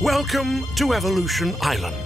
Welcome to Evolution Island.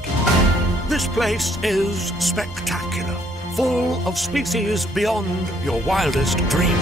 This place is spectacular, full of species beyond your wildest dreams.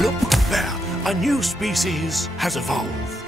Look there, a new species has evolved.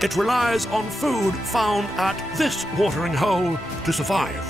It relies on food found at this watering hole to survive.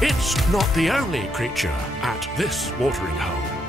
It's not the only creature at this watering hole.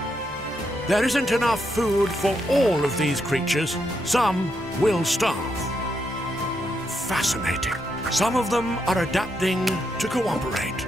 There isn't enough food for all of these creatures. Some will starve. Fascinating. Some of them are adapting to cooperate.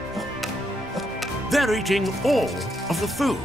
They're eating all of the food.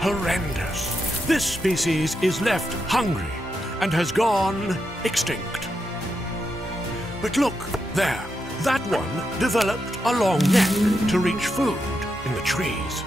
Horrendous. This species is left hungry and has gone extinct. But look, there. That one developed a long neck to reach food in the trees.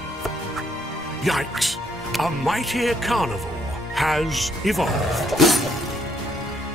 Yikes! A mightier carnivore has evolved.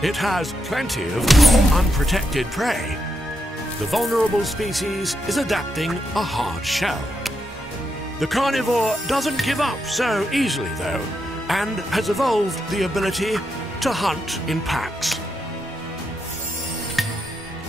It has plenty of unprotected prey. The vulnerable species is adapting a hard shell. The carnivore doesn't give up so easily, though, and has evolved the ability to hunt in packs.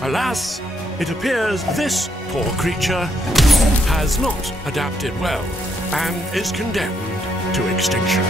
Alas, it appears this poor creature has not adapted well and is condemned to extinction.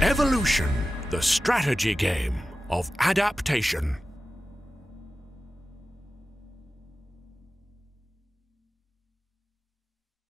Evolution, the strategy game of adaptation.